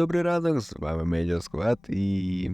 Добрий ранок, з вами Медіа Склад. І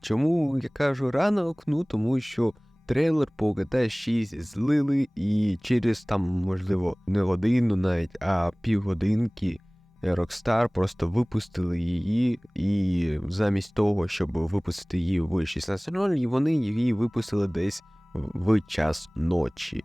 чому я кажу ранок? Ну тому що трейлер по GTA 6 злили, і через там, можливо, не годину навіть, а півгодинки Rockstar просто випустили її, і замість того, щоб випустити її в 16.00, вони її випустили десь в час ночі.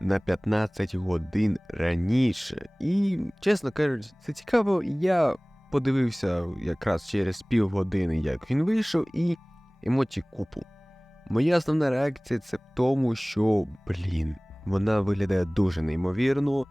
На 15 годин раніше. І, чесно кажучи, це цікаво. Я подивився якраз через півгодини, як він вийшов, і емоцій купу. Моя основна реакція це в тому, що, блін, вона виглядає дуже неймовірно.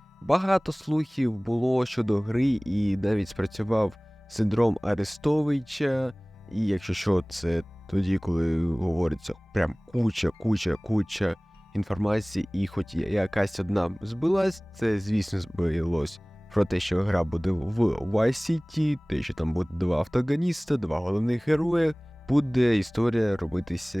Багато слухів було щодо гри, і навіть спрацював синдром Арестовича. І якщо що, це тоді, коли говориться прям куча, куча, куча інформації, і хоч якась одна збилась, це, звісно, збилось про те, що гра буде в Vice City, те, що там буде два автоганіста, два головних герої. Буде історія робитися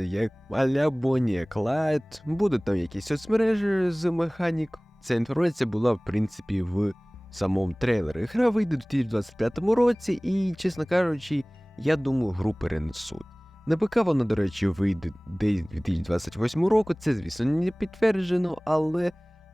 як аля Бонні Клайд, будуть там якісь соцмережі з механік. Ця інформація була, в принципі, в самому трейлері. Гра вийде у 2025 році, і, чесно кажучи, я думаю, гру перенесуть. На ПК вона, до речі, вийде десь 2028 року, це, звісно, не підтверджено, але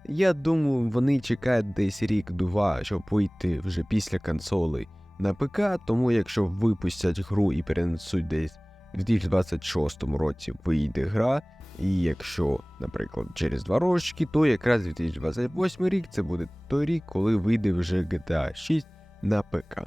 я думаю, вони чекають десь рік-два, щоб вийти вже після консолей на ПК, тому якщо випустять гру і перенесуть десь в 2026 році вийде гра, і якщо, наприклад, через два рочки, то якраз 2028 рік це буде той рік, коли вийде вже GTA 6 на ПК.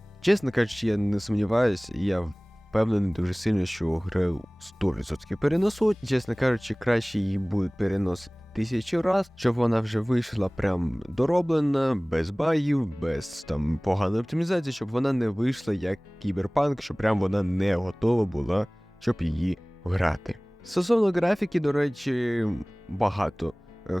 Чесно кажучи, я не сумніваюся, я впевнений дуже сильно, що гру 100% перенесуть. Чесно кажучи, краще її будуть переносити тисячу раз, щоб вона вже вийшла прям дороблена, без багів, без там поганої оптимізації, щоб вона не вийшла як кіберпанк, щоб прям вона не готова була, щоб її грати. Стосовно графіки, до речі, багато е,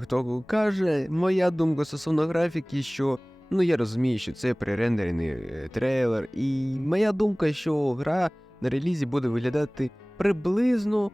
хто каже, моя думка стосовно графіки, що ну я розумію, що це пререндерений е, трейлер, і моя думка, що гра на релізі буде виглядати приблизно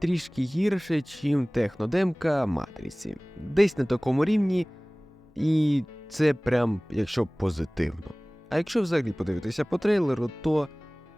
трішки гірше, чим технодемка матриці. Десь на такому рівні, і це прям якщо позитивно. А якщо взагалі подивитися по трейлеру, то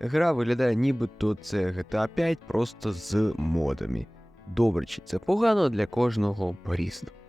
гра виглядає нібито це GTA 5 просто з модами. Добре, чи це погано для кожного по-різному.